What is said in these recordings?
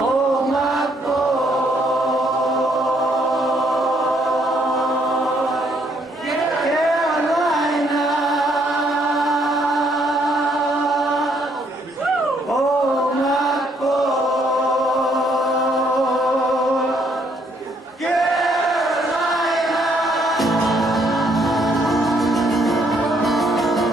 Oh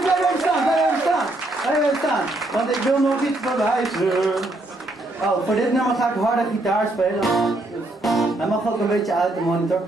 blijf even staan, blijf even staan. Blijf even staan, want ik wil nog iets bewijzen. Oh, voor dit nummer ga ik harde gitaar spelen. Hij mag ook een beetje uit de monitor.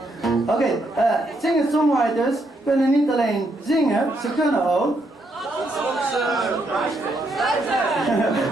Oké, eh, singer-songwriters kunnen niet alleen zingen, ze kunnen ook...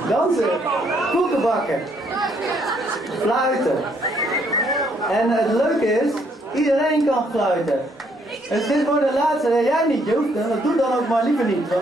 Dansen, koeken bakken, fluiten. En het leuke is, iedereen kan fluiten. Dit wordt de laatste, jij niet, Joep. Dat doe dan ook maar liever niet. Eh,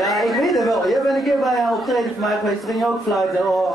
ja, ik weet het wel. Jij bent een keer bij een optreden van mij geweest, toen ging je ook fluiten. Oh.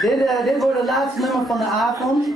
Dit, eh, dit wordt het laatste nummer van de avond.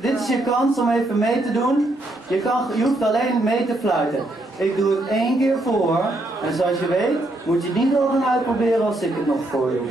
Dit is je kans om even mee te doen. Je, kan, je hoeft alleen mee te fluiten. Ik doe het één keer voor. En zoals je weet, moet je niet nog uitproberen als ik het nog voor je doe.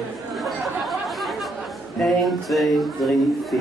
1, 2, 3, 4.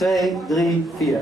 1, 2, 3,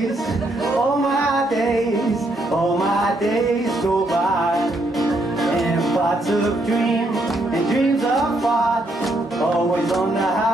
days, oh my days, all my days go by. And parts of dreams and dreams of thought, always on the how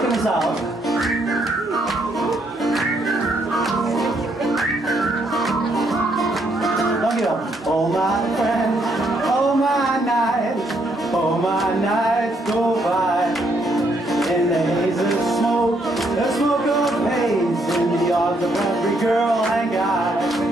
De zaal. Dankjewel. Oh my friends, oh my nights, oh my nights go by. In the haze of smoke, the smoke of haze, in the arms of every girl and guy.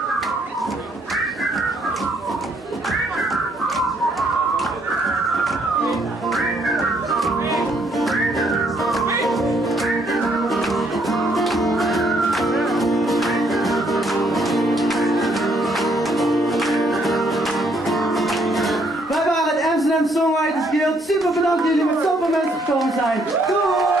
super bedankt dat jullie met zoveel mensen gekomen zijn. Doei!